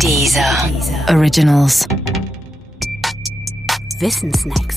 Dieser Originals. Wissensnacks.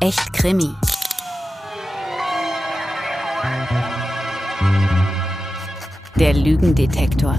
Echt Krimi. Der Lügendetektor.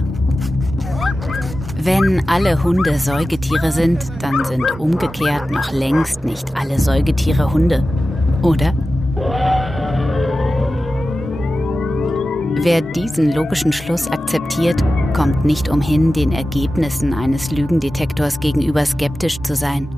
Wenn alle Hunde Säugetiere sind, dann sind umgekehrt noch längst nicht alle Säugetiere Hunde, oder? Wer diesen logischen Schluss akzeptiert, kommt nicht umhin, den Ergebnissen eines Lügendetektors gegenüber skeptisch zu sein.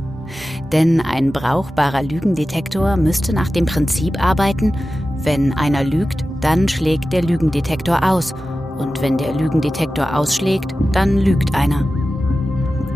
Denn ein brauchbarer Lügendetektor müsste nach dem Prinzip arbeiten, wenn einer lügt, dann schlägt der Lügendetektor aus. Und wenn der Lügendetektor ausschlägt, dann lügt einer.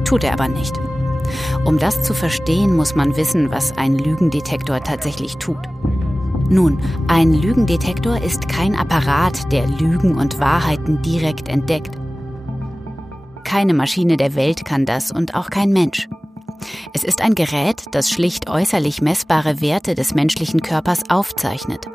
Tut er aber nicht. Um das zu verstehen, muss man wissen, was ein Lügendetektor tatsächlich tut. Nun, ein Lügendetektor ist kein Apparat, der Lügen und Wahrheiten direkt entdeckt. Keine Maschine der Welt kann das und auch kein Mensch. Es ist ein Gerät, das schlicht äußerlich messbare Werte des menschlichen Körpers aufzeichnet.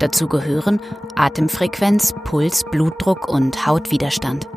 Dazu gehören Atemfrequenz, Puls, Blutdruck und Hautwiderstand.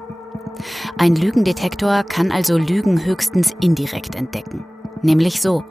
Ein Lügendetektor kann also Lügen höchstens indirekt entdecken. Nämlich so,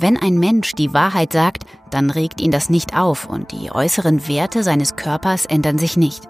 wenn ein Mensch die Wahrheit sagt, dann regt ihn das nicht auf und die äußeren Werte seines Körpers ändern sich nicht.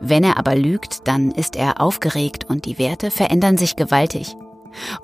Wenn er aber lügt, dann ist er aufgeregt und die Werte verändern sich gewaltig.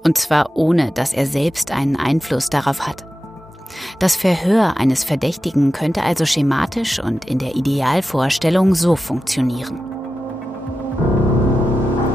Und zwar ohne, dass er selbst einen Einfluss darauf hat. Das Verhör eines Verdächtigen könnte also schematisch und in der Idealvorstellung so funktionieren.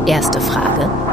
Erste Frage.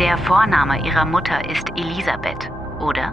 Der Vorname ihrer Mutter ist Elisabeth, oder?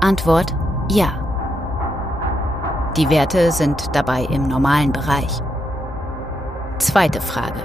Antwort ja. Die Werte sind dabei im normalen Bereich. Zweite Frage.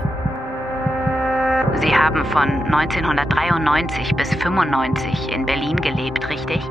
Sie haben von 1993 bis 95 in Berlin gelebt, richtig?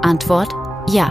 Antwort ja.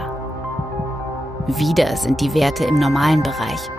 Wieder sind die Werte im normalen Bereich.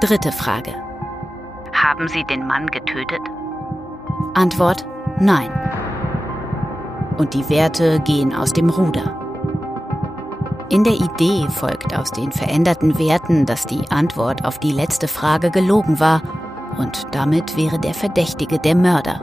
Dritte Frage. Haben Sie den Mann getötet? Antwort nein. Und die Werte gehen aus dem Ruder. In der Idee folgt aus den veränderten Werten, dass die Antwort auf die letzte Frage gelogen war und damit wäre der Verdächtige der Mörder.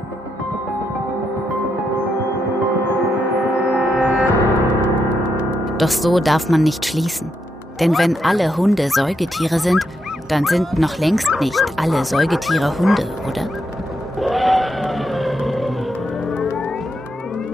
Doch so darf man nicht schließen. Denn wenn alle Hunde Säugetiere sind, dann sind noch längst nicht alle Säugetiere Hunde, oder?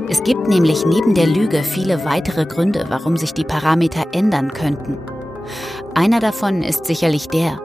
Es gibt nämlich neben der Lüge viele weitere Gründe, warum sich die Parameter ändern könnten. Einer davon ist sicherlich der,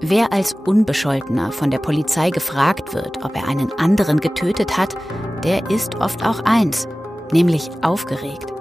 wer als Unbescholtener von der Polizei gefragt wird, ob er einen anderen getötet hat, der ist oft auch eins, nämlich aufgeregt.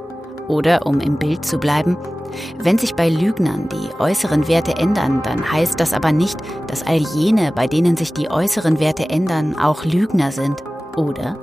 Oder, um im Bild zu bleiben, wenn sich bei Lügnern die äußeren Werte ändern, dann heißt das aber nicht, dass all jene, bei denen sich die äußeren Werte ändern, auch Lügner sind, oder?